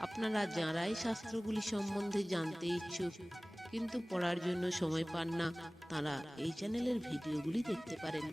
আপনারা যারাই শাস্ত্রগুলি সম্বন্ধে জানতে ইচ্ছুক, কিন্তু পড়ার জন্য সময় পান না, তারা এই চ্যানেলের ভিডিওগুলি দেখতে পারেন।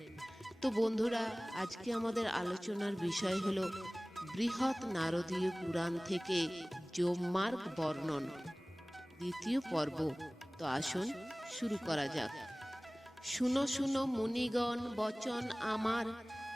তো বন্ধুরা, আজকে আমাদের আলোচনার বিষয় হলো বৃহৎ নারদীয় পুরাণ থেকে যোগমার্গ বর্ণন। দ্বিতীয় পর্ব। তো আসুন শুরু করা যাক। শুনো শুনো মুনিগণ, বচন আমার,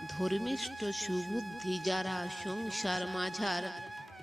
ধর্মিষ্ঠ সুবুদ্ধি যারা সংসার মাঝার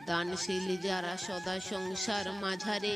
দানশীল যারা সদা সংসার মাঝারে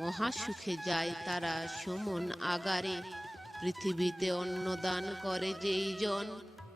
মহাসুখে যায় তারা সমন আগারে। পৃথিবীতে অন্নদান করে যেই জন,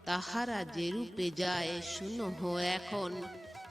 তাহারা যে রূপে যায় শুনহ এখন।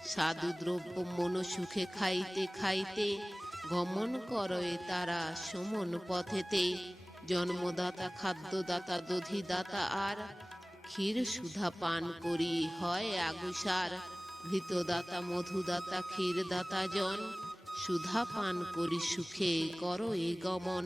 সাধু দ্রব্য মনসুখে খাইতে খাইতে গমন করয়ে তারা সমন পথেতে। জন্মদাতা, খাদ্যদাতা, দধিদাতা আর ক্ষীর সুধা পান করি হয় আগুসার। ঘৃতদাতা মধুদাতা, ক্ষীরদাতা জন, সুধা পান করি সুখে, কর এ গমন।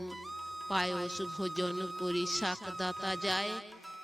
পায়স ভোজন করি শাকদাতা যায়,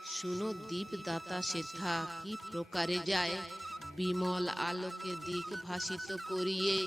শুনো দীপদাতা সেথা কি প্রকারে যায়। বিমল আলোকে দিক ভাসিত করিয়ে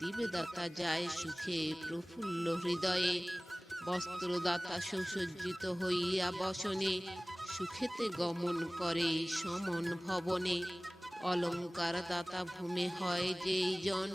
দিবদাতা যায় সুখে প্রফুল্ল হৃদয়ে। বস্ত্রদাতা সুসজ্জিত হইয়া বসনে, সুখেতে গমন করে সমন ভবনে। অলঙ্কার দাতা ভূমে হয় যেই জন।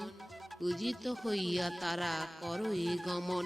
পূজিত হইয়া তারা করয়ে গমন।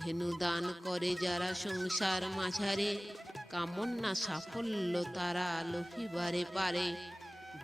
ধেনু দান করে যারা সংসার মাঝারে, কামনা সাফল্য তারা লভিবারে পারে।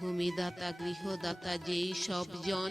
ভূমিদাতা, গৃহদাতা যেই সব জন,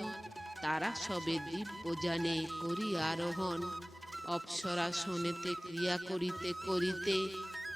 তারা সবে দিব্য জানে করি আরোহণ। অপ্সরা শোনেতে, ক্রিয়া করিতে করিতে,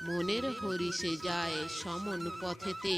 মনের হরিষে যায় সমন পথেতে।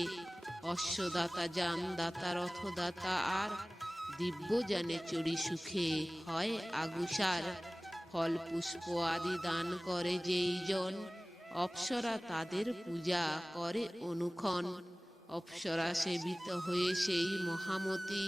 অশ্বদাতা যান দাতা রথদাতা আর দিব্য জানে চড়ি সুখে হয় আগুসার। ফল পুষ্প আদি দান করে যেই জন, অপ্সরা তাদের পূজা করে অনুক্ষণ। অপ্সরা সেবিত হয়ে সেই মহামতি,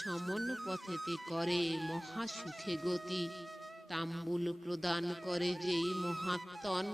সমন পথেতে করে মহাসুখে গতি। তাম্বুল প্রদান করে যেই মহাত্মন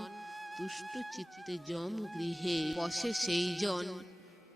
তুষ্ট চিত্তে জম গৃহে বসে সেই জন।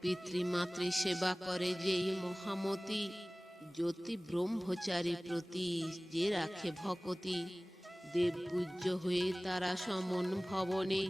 পিতৃমাতৃ সেবা করে যেই মহামতি, জ্যোতি ব্রহ্মচারী প্রতি যে রাখে ভকতি দেবপূজ্য হয়ে তারা সমন ভবনে,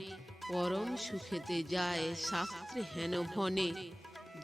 পরম সুখেতে যায় শাস্ত্রে হেন ভনে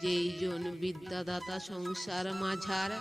যেই জন বিদ্যাদাতা সংসার মাঝার,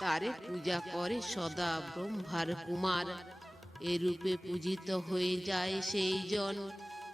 তারে পূজা করে সদা ব্রহ্মার কুমার। এরূপে পূজিত হয়ে যায় সেই জন,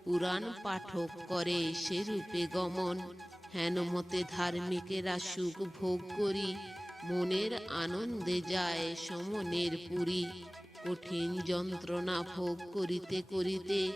পুরাণ পাঠক করে সে রূপে গমন। হেন মতে ধার্মিকেরা সুখ ভোগ করি, মনের আনন্দে যায় সমনের পুরী। কঠিন যন্ত্রণা ভোগ করিতে করিতে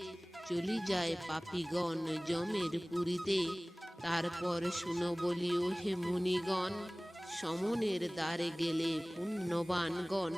চলি যায় পাপিগণ জমের পুরীতে। তারপর শুনো বলি ও হে মুনিগণ, সমনের দ্বারে গেলে পুণ্যবানগণ।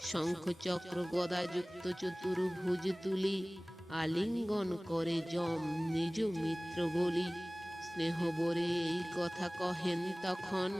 শঙ্খচক্র গদাযুক্ত চতুর্ভুজ তুলি, আলিঙ্গন করে জম নিজ মিত্র বলি। স্নেহ বরে এই কথা কহেন তখন।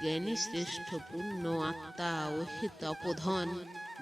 জ্ঞানী শ্রেষ্ঠ পুণ্য আত্মা হে তপধন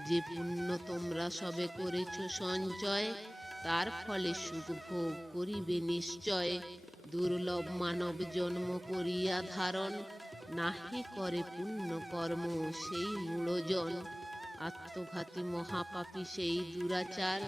যে পুণ্য তোমরা সবে করেছ সঞ্চয়, তার ফলে সুখ ভোগ করিবে নিশ্চয়। দুর্লভ মানব জন্ম করিয়া ধারণ, নাহি করে পুণ্য কর্ম সেই মূলজন। আত্মঘাতী মহাপাপী সেই দুরাচার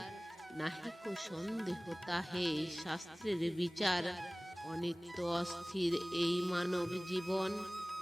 নাহিক সন্দেহ তাহে শাস্ত্রের বিচার। অনিত্য, অস্থির এই মানব জীবন।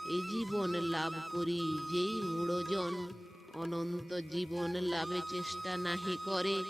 এ জীবন লাভ করি যেই মূঢ়জন। অনন্ত জীবন লাভে চেষ্টা নাহি করে।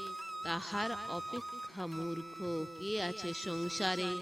তাহার অপেক্ষা মূর্খ, কে আছে সংসারে?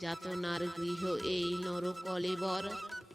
যাতনার গৃহ এই নরকলেবর,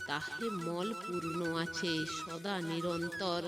তাহে মল পূর্ণ আছে সদা নিরন্তর।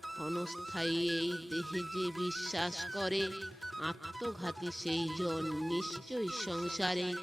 ক্ষণস্থায়ী এই দেহে যে বিশ্বাস করে, আত্মঘাতী সেই জন নিশ্চয় সংসারে।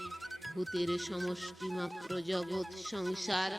ভূতের সমষ্টি মাত্র জগৎ সংসার,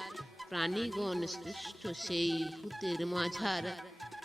প্রাণীগণ শ্রেষ্ঠ সেই ভূতের মাঝার।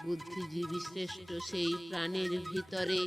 বুদ্ধিজীবী শ্রেষ্ঠ সেই প্রাণের ভিতরে,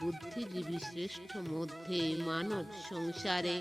বুদ্ধিজীবী শ্রেষ্ঠ মধ্যে মানব সংসারে।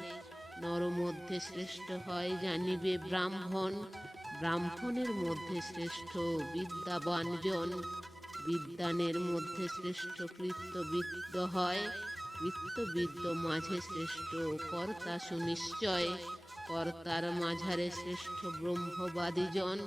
নর মধ্যে শ্রেষ্ঠ হয় জানিবে ব্রাহ্মণ, ব্রাহ্মণের মধ্যে শ্রেষ্ঠ বিদ্যাবান জন বিদ্যানের মধ্যে শ্রেষ্ঠ কৃত্যবিদ্য হয় কৃত্যবিদ্য মাঝে শ্রেষ্ঠ, কর্তা সুনিশ্চয়। কর্তার মাঝারে শ্রেষ্ঠ ব্রহ্মবাদী জন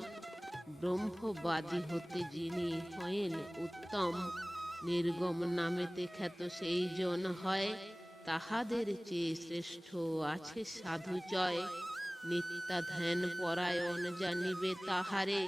ব্রহ্মবাদী হতে যিনি হয়েন উত্তম, নির্গম নামেতে খ্যাত সেই জন হয়। তাহাদের চেয়ে শ্রেষ্ঠ আছে সাধু চয় নিত্যা ধ্যান পরায়ণ জানিবে তাহারে।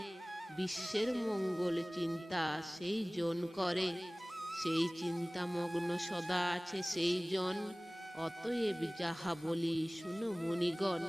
বিশ্বের মঙ্গল চিন্তা সেই জন করে। সেই চিন্তামগ্ন সদা আছে সেই জন অতএব যাহা বলি শুনো মণিগণ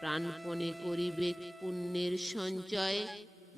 প্রাণপণে করিবে পুণ্যের সঞ্চয়।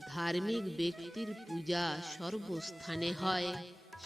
ধার্মিক ব্যক্তির পূজা সর্বস্থানে হয়।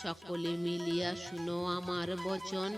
সকলে মিলিয়া শুনো আমার বচন।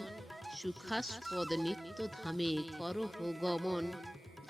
সুখাস্পদ নিত্য ধামে করহ গমন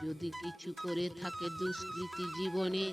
যদি কিছু করে থাকে দুষ্কৃতি জীবনে,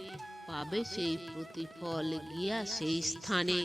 পাবে সেই প্রতিফল গিয়া সেই স্থানে।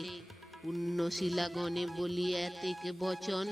পুণ্যশীলাগণে বলিয়া থেকে বচন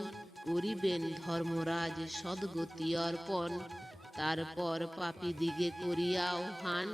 করিবেন ধর্মরাজ সদ্গতি অর্পণ। তারপর পাপী দিগে করিয়া আহ্বান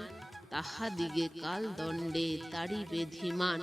তাহাদিগে কাল দণ্ডে তাড়িবে ধীমান।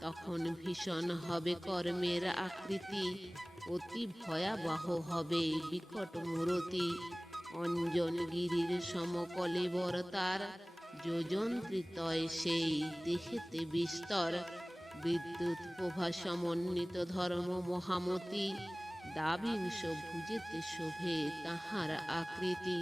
তখন ভীষণ হবে কর্মের আকৃতি, অতি ভয়াবহ হবে বিকট মূরতি। অঞ্জন গিরির সমকলে বরতার যোজন ত্রিতয় সেই দেহেতে বিস্তর। বিদ্যুৎ প্রভা সমন্বিত ধর্ম মহামতি, দাবিংশ ভুজেতে শোভে তাহার আকৃতি।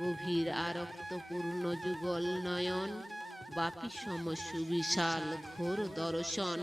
গভীর আরক্তপূর্ণ যুগল নয়ন, বাপি সম সুবিশাল ঘোর দর্শন।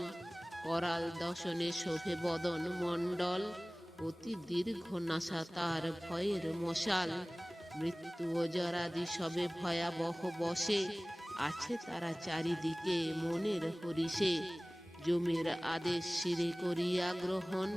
করাল দশনে শোভে বদন মণ্ডল, অতি দীর্ঘ নাসা তার ভয়ের মশাল। মৃত্যু ও জরাদি সবে ভয়াবহ বসে, আছে তারা চারিদিকে মনের হরিষে। জমির আদেশ শিরে করিয়া গ্রহণ,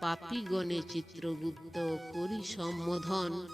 পাপিগণে চিত্রগুপ্ত করি সম্বোধন।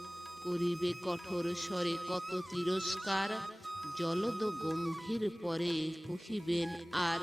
করিবে কঠোর স্বরে কত তিরস্কার, জলদ গম্ভীর পরে কহিবেন আর,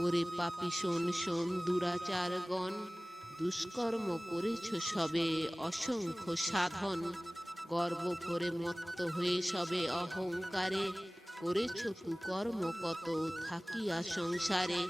ওরে পাপি শোন শোন দুরাচারগণ, দুষ্কর্ম করেছ সবে অসংখ্য সাধন। গর্ব করে মত্ত হয়ে সবে অহংকারে করেছ কুকর্ম কত থাকিয়া সংসারে।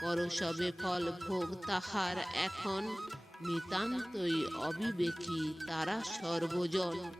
কর সবে ফল ভোগ তাহার এখন। নিতান্তই অবিবেকী তারা সর্বজন।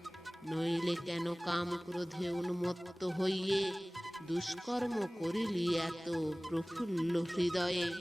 নইলে কেন কাম ক্রোধে উন্মত্ত হইয়ে? দুষ্কর্ম করিলি এত প্রফুল্ল হৃদয়ে।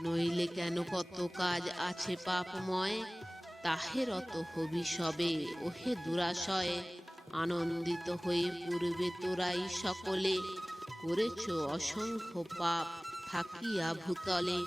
নইলে কেন কত কাজ আছে পাপময়? তাহের অত হবি সবে, ওহে দুরাশয়। আনন্দিত হয়ে পূর্বে তোরাই সকলে করেছ অসংখ্য পাপ থাকিয়া ভূতলে।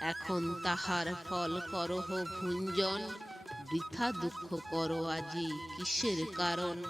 এখন তাহার ফল করহ ভুঞ্জন, বৃথা দুঃখ করো আজি কিসের কারণ?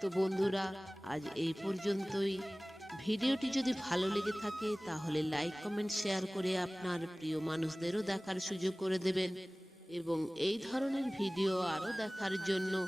তো বন্ধুরা, আজ এই পর্যন্তই। ভিডিওটি যদি ভালো লেগে থাকে, তাহলে লাইক, কমেন্ট, শেয়ার করে আপনার প্রিয় মানুষদেরও দেখার সুযোগ করে দেবেন এবং এই ধরনের ভিডিও আরও দেখার জন্য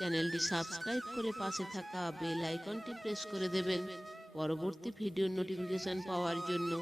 চ্যানেলটি সাবস্ক্রাইব করে পাশে থাকা বেল আইকনটি প্রেস করে দেবেন। পরবর্তী ভিডিও নোটিফিকেশন পাওয়ার জন্য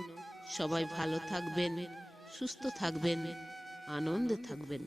সবাই ভালো থাকবেন, সুস্থ থাকবেন, আনন্দে থাকবেন।